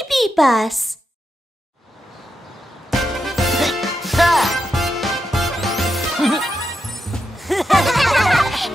baby bus.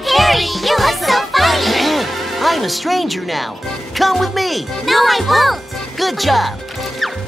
Perry, you look so funny! I'm a stranger now. Come with me. No, I won't! Good job.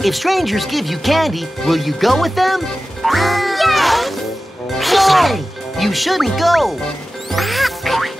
If strangers give you candy, will you go with them? Yes! No! You shouldn't go.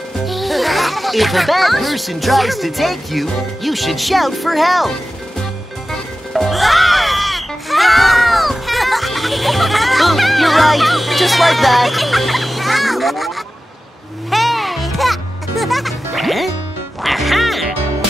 If a bad person tries to take you, you should shout for help. Oh, you're right. Just like that. Hey!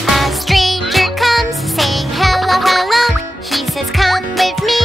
A stranger comes saying hello, hello. He says, Come with me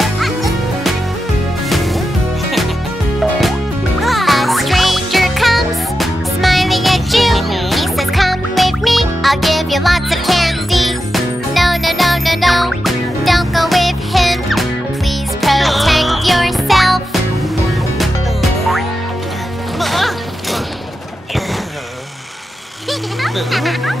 I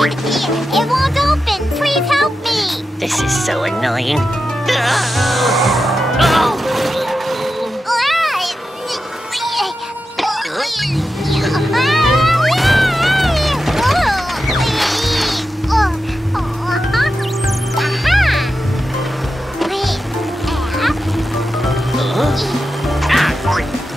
It won't open. Please help me. This is so annoying. Wait! Oh.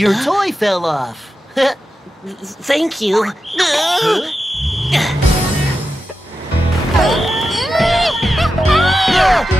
Your toy fell off. Thank you.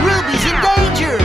Ruby's in danger!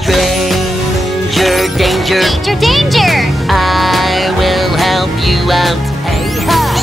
Stranger danger, Danger, danger! I will help you out.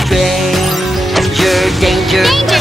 Stranger danger, Danger, danger!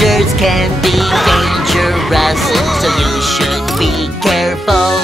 Strangers can be dangerous, so you should be careful.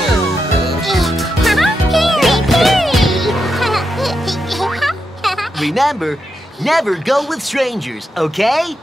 Remember, never go with strangers, okay?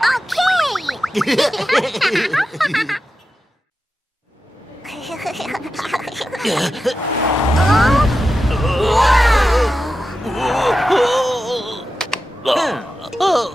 okay!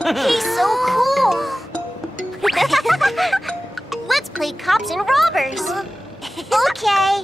He's so cool! Let's play cops and robbers! okay!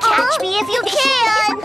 Catch me if you can!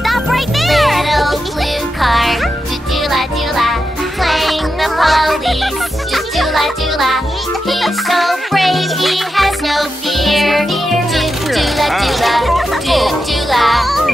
Stop right there! Little blue car, do-do-la, do-la Playing the police, just do-la, do-la He's so brave, he has no fear Do-do-la, do-la, ah. do-do-la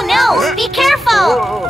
Oh no, be careful!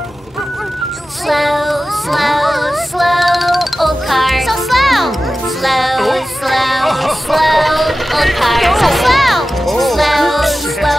Slow, slow, slow, old car So slow! Slow, slow, slow, old car So slow! Slow, slow, slow,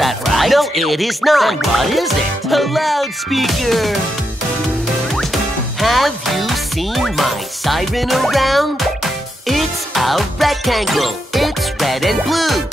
that right? No, it is not. Then what is it? A loudspeaker. Have you seen my siren around? It's a rectangle. It's red and blue.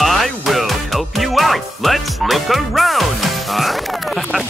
I will help you out. Let's look around. Huh?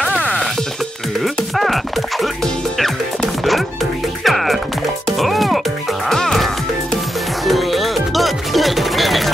Ah. Ah. Ah.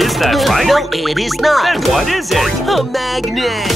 Is that right? No, it is not. Then what is it? A magnet.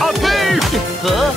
A thief! Huh?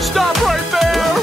Stop right there!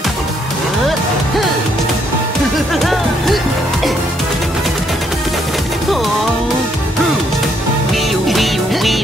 Wee wee wee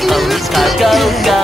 Police car go go.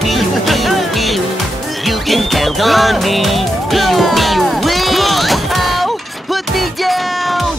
Wee wee wee. You can count on me. Wee wee wee. Ow! Put me down.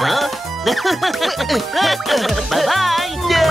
Huh? bye bye. No.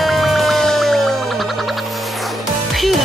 Phew.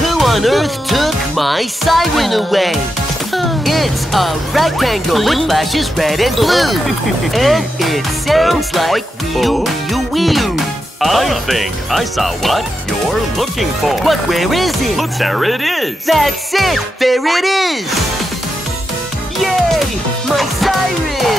Who on earth took my siren away? It's a rectangle. It flashes mm-hmm. red and blue. and it sounds like wee oh. wee wee. I think I saw what you're looking for. But where is it? Look, there it is. That's it! There it is! Yay! My siren!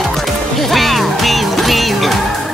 Wee wee wee!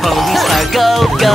Police car go go!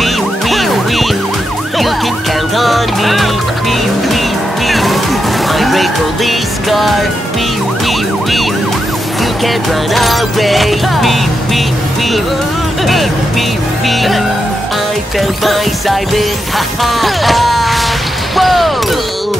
Wee wee wee! You can count on me! Wee wee wee! I'm a police car! Wee wee wee! You can't run away! Wee wee wee! Wee wee wee! Found my siren! Ha ha ha! Whoa!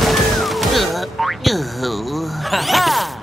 Ha ha!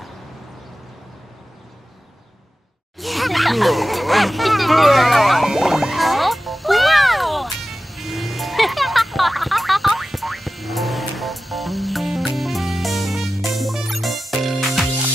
Wow!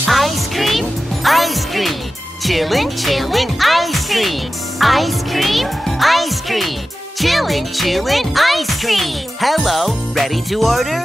Ice cream, ice cream, chillin', chillin', ice cream, ice cream, ice cream, chillin', chillin', ice cream. Hello, ready to order?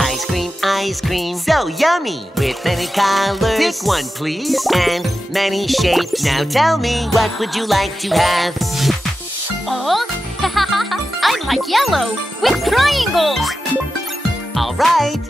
Ice cream, ice cream, so yummy with many colors. Pick one, please, and many shapes. Now tell me, what would you like to have? Oh, I like yellow with triangles. All right.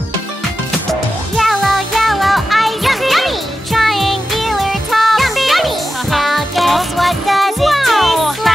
Yellow, yellow ice cream. Triangular top. Yummy, yummy. Now guess uh-huh. what does it taste like?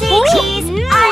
Salty cheese mm, mm.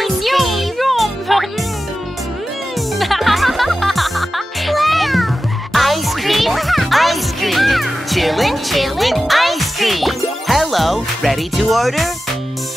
ice cream. Ice cream, ice cream, ah. chillin', chillin', ice cream. Hello, ready to order?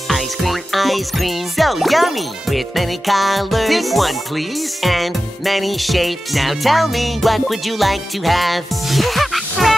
Ice cream, ice cream, so yummy with many colors. Pick one, please, and many shapes. Now tell me, what would you like to have?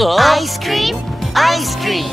Ice cream, ice cream,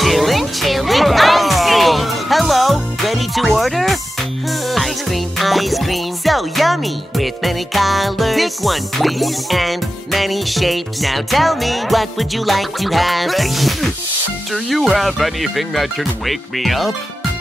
chillin', chillin', ice cream. Hello, ready to order? Ice Ice cream, ice cream, so yummy. With many colors. Pick one, please. And many shapes. Now tell me, what would you like to have? Do you have anything that can wake me up?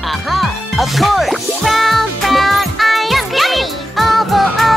Aha, of course. Round, round, ice cream. Oval, oval,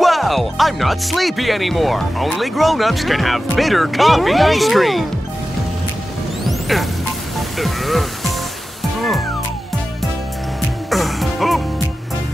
Wow, I'm not sleepy anymore. Only grown-ups can have bitter coffee ice cream.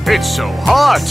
It's so hot.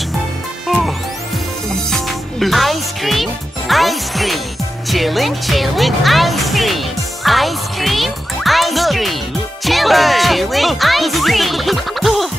Ice cream, ice cream Chillin', chillin', ice cream Ice cream, ice cream Chillin', chillin', ice cream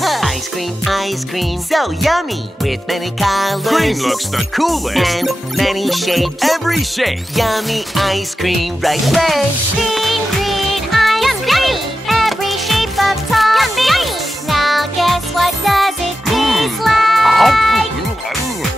Ice cream, ice cream. So yummy. With many colors. Green looks the coolest. And many shapes Every shape. Yummy ice cream right away. Green, green ice cream. Every shape of tall yummy. Now guess what does it mm. taste ah, like?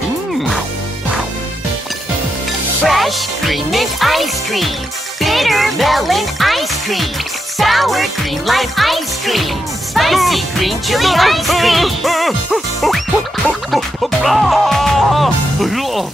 Mm, mm, Fresh green mint ice cream. Bitter melon ice cream Lime ice cream Spicy green chili ice cream Have some snacks Oh!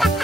Wow!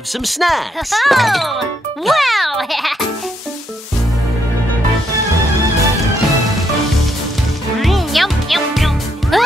Oh, yum, yum, yum. Oh,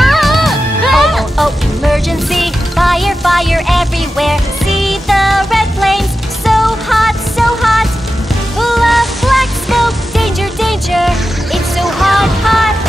oh, oh, emergency! Fire, fire everywhere! See the red flames! So hot, so hot! Love, black smoke! Danger, danger! It's so hot, hot!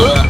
Oh,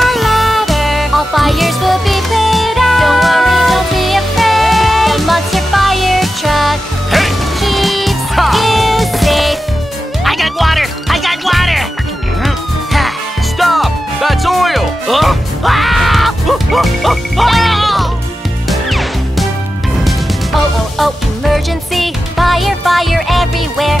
Oh, oh, oh, emergency! Fire, fire everywhere!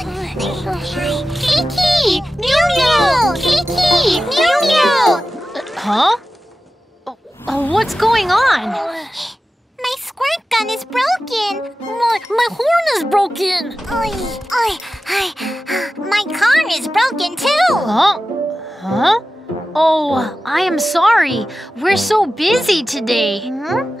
Sorry. We're so busy today. Hmm?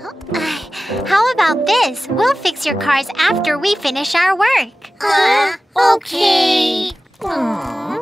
How about this? We'll fix your cars after we finish our work. Uh, okay. Hmm.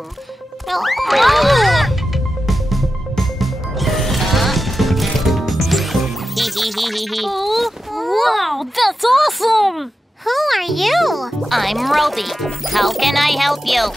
Oh, wow, that's awesome! Who are you? I'm Roby. How can I help you?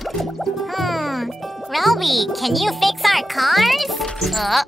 Hmm. Roby, can you fix our cars? Uh,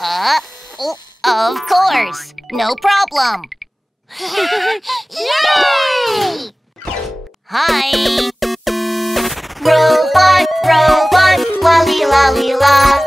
oh, of course. No problem. Yay! Hi. Robot, robot, lolly lolly la.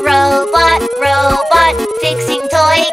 Robot, robot, fixing toy.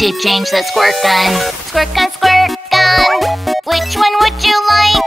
To change the squirt gun. Squirt gun, squirt gun. Which one would you like?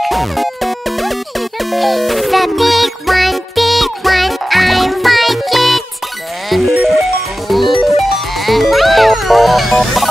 The big one, big one, I like it. Fire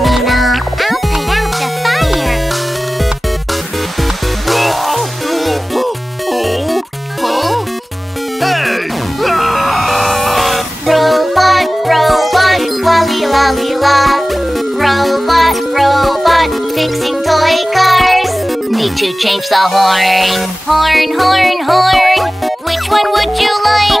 to change the horn. Horn, horn, horn. Which one would you like?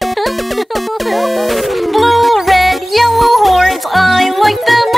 blue, red, yellow horns, I like them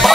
all.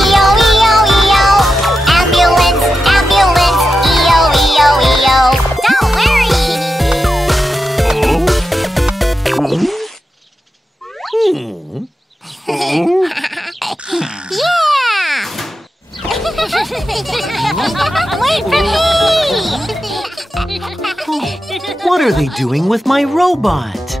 with my robot?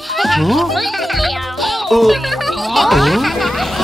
Huh? Oh,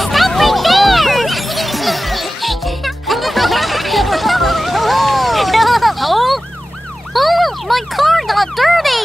Stop right there! Oh, my car got dirty!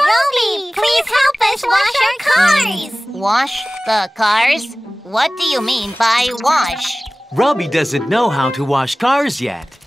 Roby, please help us wash our cars! Wash the cars? What do you mean by wash? Robbie doesn't know how to wash cars yet.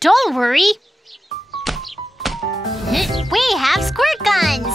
Don't worry. We have squirt guns!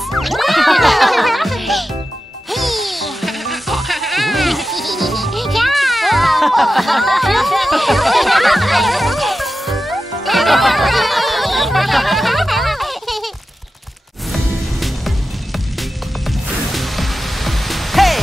Hey!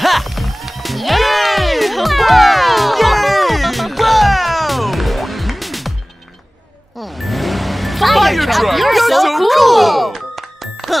Ha! Yay! Wow! Fire truck, you're you're so so cool. cool!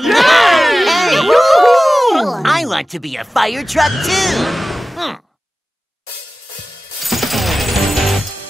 Hey! Woohoo! I want to be a fire truck too. Hmm.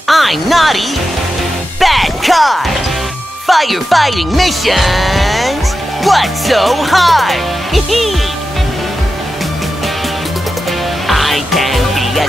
I'm naughty. Bad car. Firefighting missions. What's so hard? I can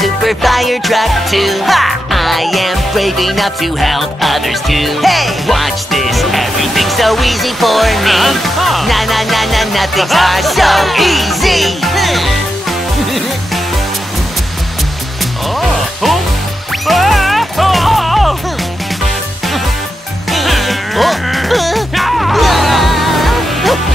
super fire truck too. Ha! I am brave enough to help others too. Hey! Watch this, everything's so easy for me. Uh-huh. Na na na na, nothing's hard, so easy.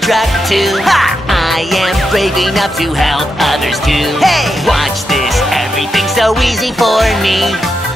truck too. I am brave enough to help others too. Hey! Watch this, everything's so easy for me.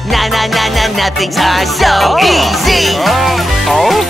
Na na na na, nothing's hard, so oh. easy. I'm oh.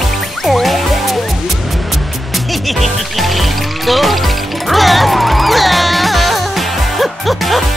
oh.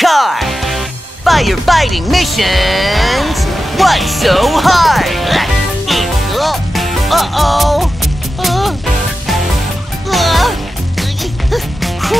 car. Firefighting missions. What's so hard? Uh, uh-oh. Uh, uh,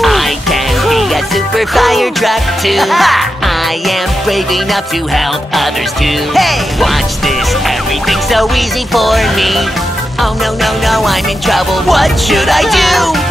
I can be a super fire truck too. I am brave enough to help others too. Hey! Watch this, everything's so easy for me. Oh no, no, no, I'm in trouble. What should I do?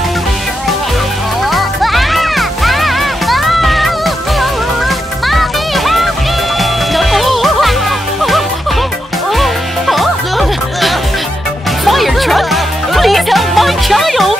Child!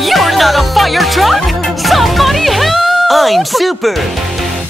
You're not a fire truck! Somebody help! I'm super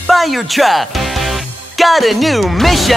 fire truck. Got a new mission.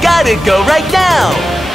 Gotta go right now.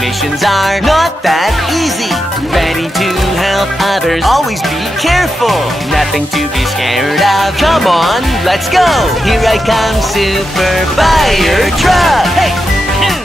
Missions are not that easy. Ready to help others. Always be careful. Nothing to be scared of. Come on, let's go. Here I come, super fire truck. Hey.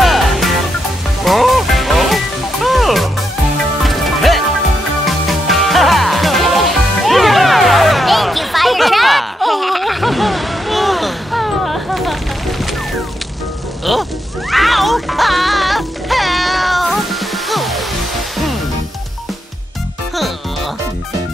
Ha. Oh, oh, oh.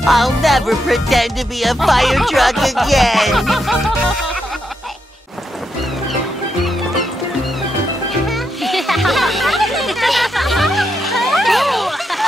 I'll never pretend to be a fire truck again.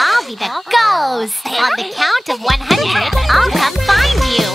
I'll be the ghost! On the count of 100, I'll come find you!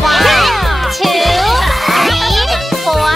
One, two, three, four,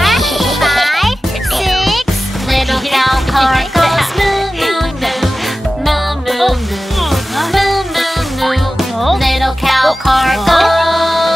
five, six. Little car goes car go.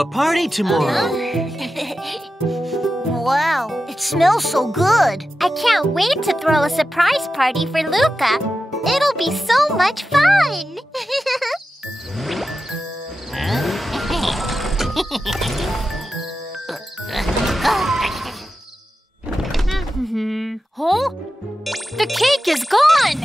A party tomorrow. Uh-huh. Wow, it smells so good. I can't wait to throw a surprise party for Luca. It'll be so much fun. Huh? Oh, the cake is gone.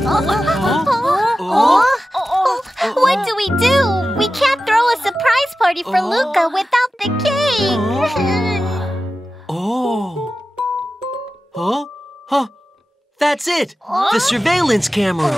Oh, Oh, What do we do? We can't throw a surprise party for oh. Luca without the cake. oh. oh. Huh? Huh? That's it! The surveillance camera!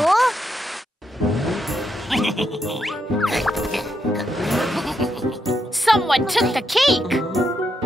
Someone took the cake.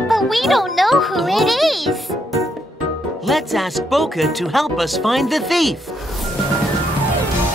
but we don't know who it is. Let's ask Boca to help us find the thief.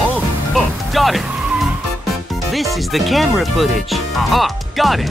Oh, oh, got it. This is the camera footage. Aha, got it.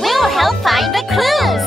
We'll help find the clues.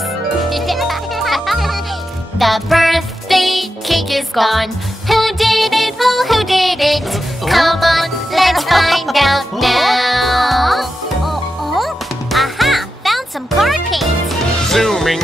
the birthday cake is gone. Who did it? Oh, who did it? Oh. Come on, let's find out now.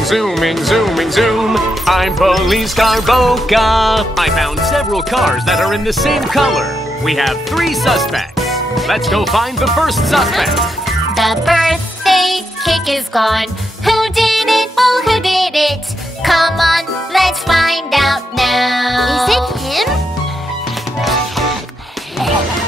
Zooming, zooming, zooming, zoom. I'm Police Car Boca. I found several cars that are in the same color. We have three suspects. Let's go find the first suspect. The birthday cake is gone. Who did it? Oh, who did it? Come on, let's find out now. Is it him?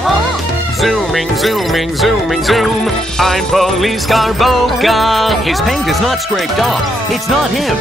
Oh. Zooming, zooming, zooming, zoom. I'm Police Car Boca. His paint is not scraped off. It's not him.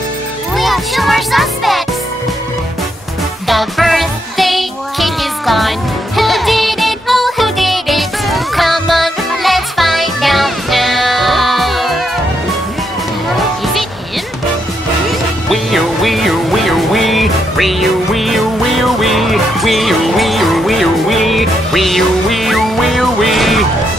We have two more suspects. The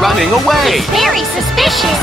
running away? Very suspicious.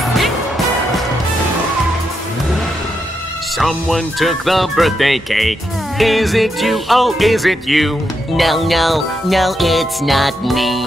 Someone took the birthday cake. Is it you? Oh, is it you? No, no, no, it's not me.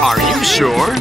Are you sure?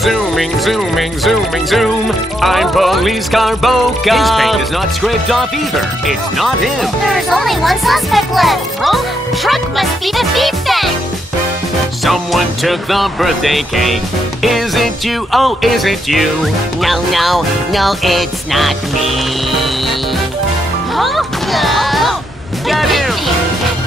Zooming, zooming, zooming, zoom. I'm Police Car Boca. His paint is not scraped off either. It's not him. There's only one suspect left. Oh, truck must be the thief then. Someone took the birthday cake. Is it you? Oh, is it you? No, no, no, it's not me. Huh? Uh, Got!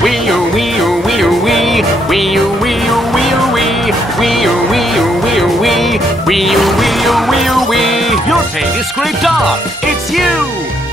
Wee oo wee oo wee oo wee wee oo wee oo wee oo wee wee oo wee oo wee oo wee wee oo wee oo wee oo wee. Your paint is scraped off. It's you.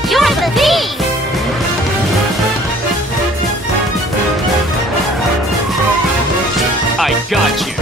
You're the thief. Got you.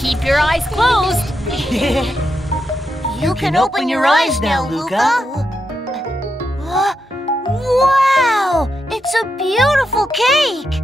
Keep your eyes closed. You can open your eyes now, Luca. Wow! It's a beautiful cake!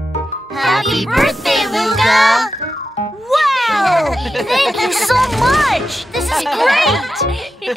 Happy birthday, Luca. Wow! Thank you so much! This is great!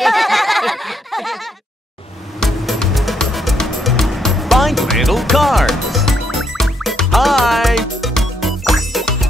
Cars. Hi.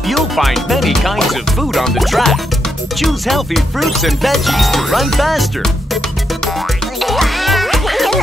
You'll find many kinds of food on the track. Choose healthy fruits and veggies to run faster.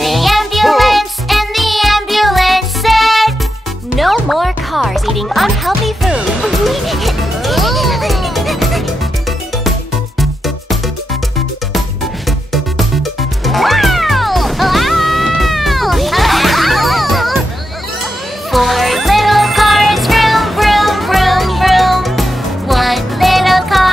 Yeah.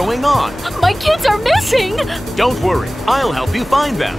going on? My kids are missing! Don't worry, I'll help you find them.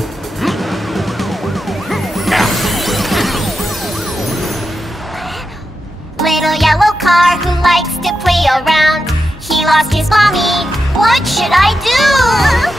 Little yellow car who likes to play around. He lost his mommy. What should I do?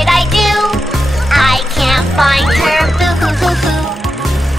did I do? I can't find her, boo-hoo-hoo-hoo.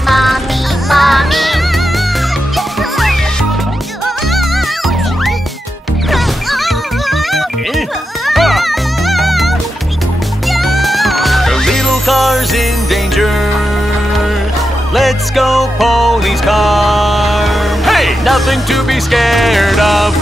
Mommy, mommy. Little car's in danger. Let's go, police car. Hey! Nothing to be scared of.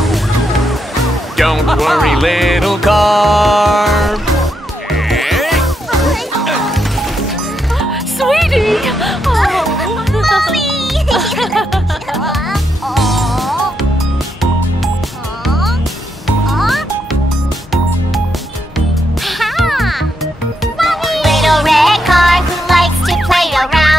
Don't worry, uh-huh. little car.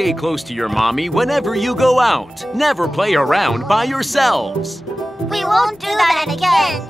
Stay close to your mommy whenever you go out. Never play around by yourselves. We won't do that again.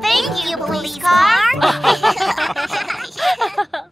Thank you, police car.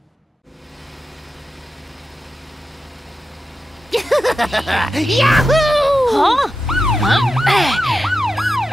Huh? Huh?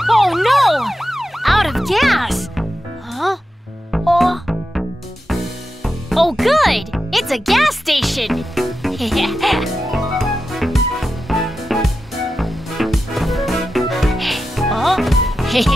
Oh no! Out of gas! Huh? Oh. Oh, good! It's a gas Welcome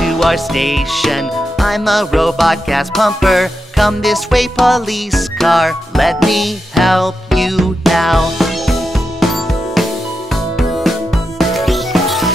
to our station. I'm a robot gas pumper. Come this way, police car. Let me help you now.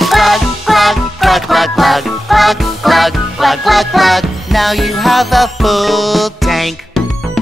Plug, plug, plug, plug, plug, plug, plug, plug, plug, plug. Now you have a full tank.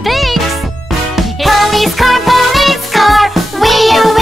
Thanks! Police car, police car, wee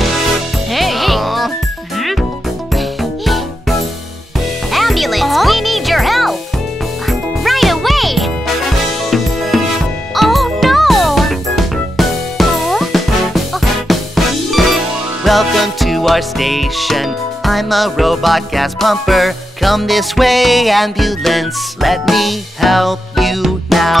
station. I'm a robot gas pumper. Come this way, ambulance. Let me help you now.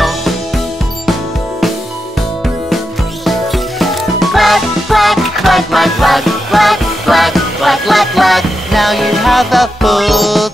Plug, plug, plug, plug, plug, plug, plug, plug, plug. Now you have a full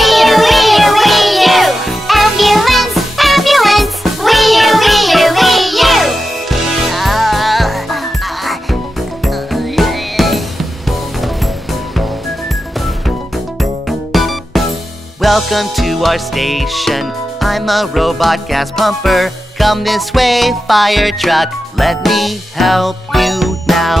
Welcome to our station. I'm a robot gas pumper. Come this way, fire truck. Let me help you now.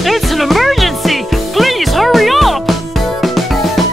It's an emergency! Please hurry up!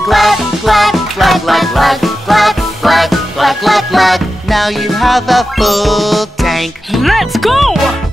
Glug, glug, glug, glug, glug, glug, glug, glug, glug, glug. Now you have a full tank. Let's go!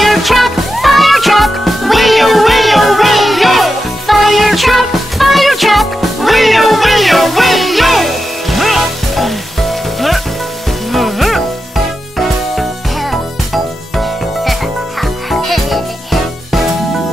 Fire truck, fire truck. Fire truck, fire truck.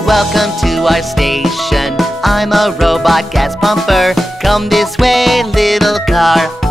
Welcome to our station. I'm a robot gas pumper. Come this way, little car.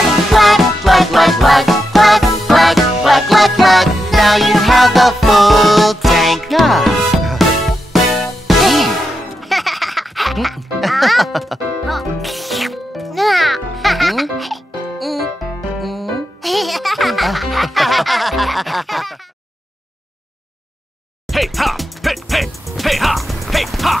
Hey ha! Hey hey! Hey ha! Hey ha!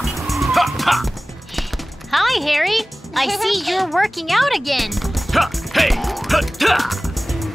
Ha ha! Hi, Harry! I see you're working out again. Ha! Hey! Ha! Ha!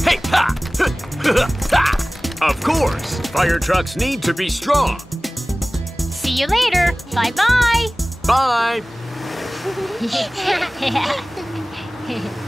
Hey ha! Ha! Ha! Ha! Of course, fire trucks need to be strong. See you later. Bye bye. Bye.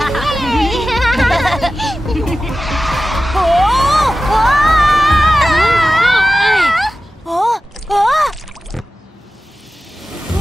Oh, oh.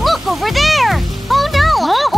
Look over there! Oh no!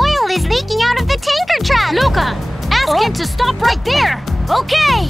Oil is leaking out of the tanker truck! Luca, ask him to stop right there. Okay!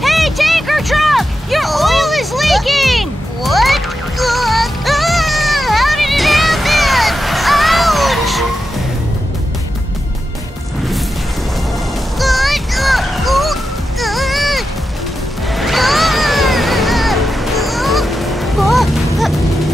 Hey, tanker truck! Your oil is leaking! What? Uh, ah,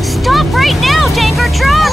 Stop right now, tanker truck!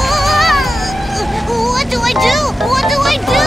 What do I do? What do I do?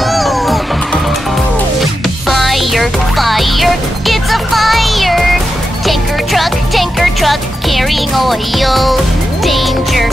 Fire, fire, it's a fire! Tanker truck, tanker truck, carrying oil. Danger,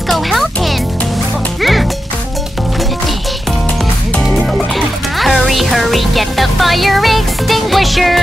Let's go help him. Hurry, hurry, get the fire extinguisher.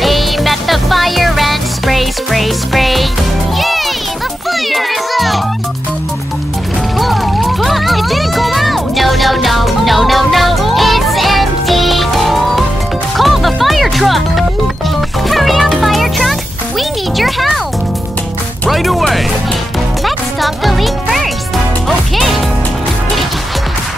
Aim at the fire and spray, spray, spray.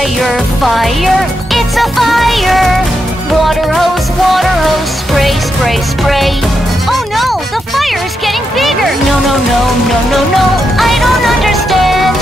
Fire, fire, it's a fire. Water hose, water hose, spray, spray, spray. Oh no! The fire is getting bigger! No, no, no, no, no, no, I don't understand.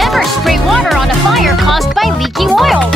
Never spray water on a fire caused by leaking oil.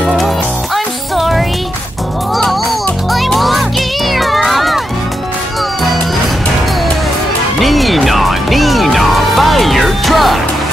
I'm sorry. Oh, I'm scared! Nina, Nina, fire truck.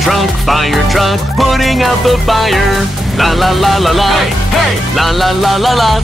Truck, fire truck, putting out the fire. La la la la la. Hey, hey. La la la la la.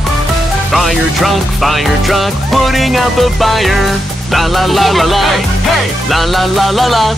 Fire truck, fire truck, putting out the fire. La la la la la. Hey, hey. La la la la la.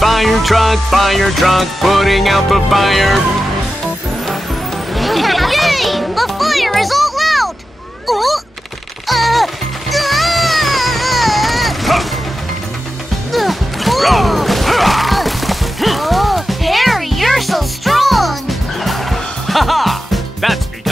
Fire truck, fire truck, putting out the fire.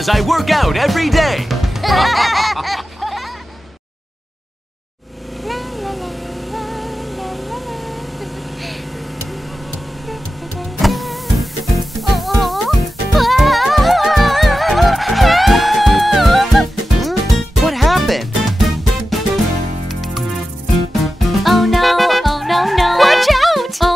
Because I work out every day.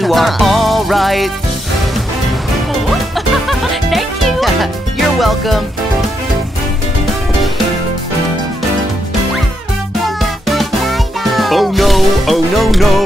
you are all right. Thank you. You're welcome. Oh no, oh no, no.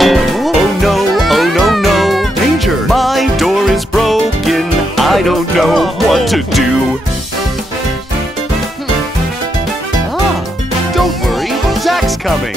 Oh no, oh no, no. Danger. My door is broken. I don't know what to do. Ah, Don't worry, Zach's coming.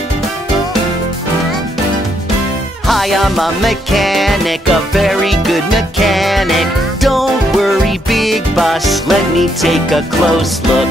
Hi, I'm a mechanic, a very good mechanic. Don't worry, big boss, let me take a close look.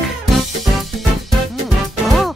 Hmm, oh.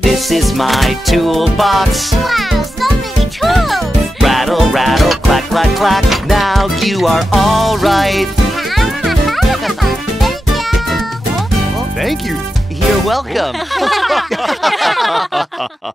This is my toolbox. Wow, so many tools! Rattle, rattle, clack, clack, clack. Now you are all right. Ah, Thank you! Thank you. You're welcome.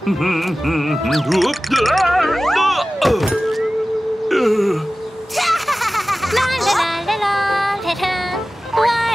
What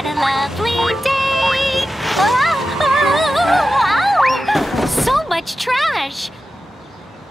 a lovely day. Oh, oh. So much trash.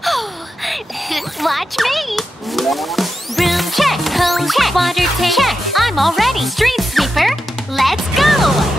Watch me. Broom, Check. Hose. Check. Water tank. Check. I'm all ready. Street sweeper. Let's go.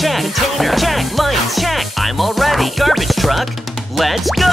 Check. Container, check. Lights, check. I'm all ready. Garbage truck, let's go.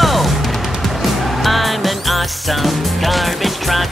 I'm an awesome garbage truck,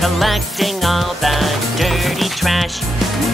collecting all the dirty trash.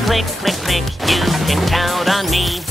Click, click, click, you can count on me.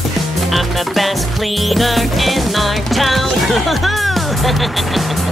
I'm the best cleaner in our town.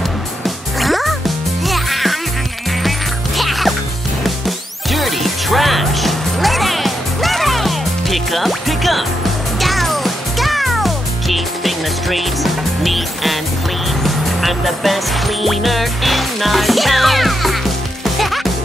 the best cleaner in our town.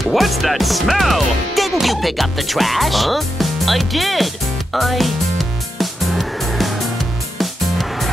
What's that smell? Didn't you pick up the trash? Huh? I did. I.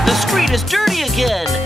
The street is dirty again.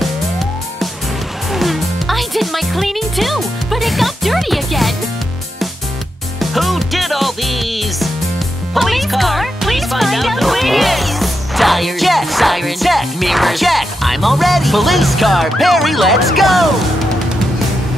I'm all ready. Police car, Perry, let's go.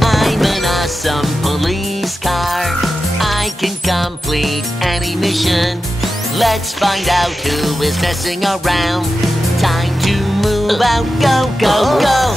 I'm an awesome police car. I can complete any mission. Let's find out who is messing around. Time to move out. Go, go, go.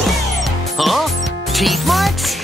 Huh? Teeth marks?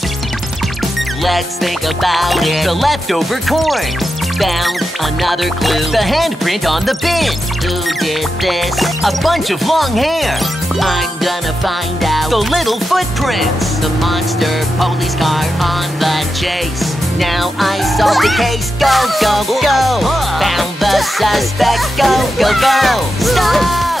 Let's think about it. The leftover corn. Found another clue. The handprint on the bin. Who did this? A bunch of long hair. I'm gonna find out. The little footprints. The monster police car on the chase. Now I solved the case. Go, go, go. Found the suspect. Go, go, go. Stop!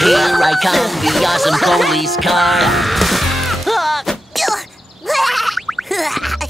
Here I come, the awesome police car.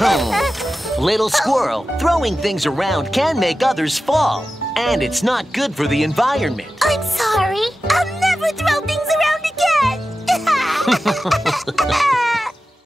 Hmm. Little squirrel, throwing things around can make others fall. And it's not good for the environment. I'm sorry. I'll never throw things around again.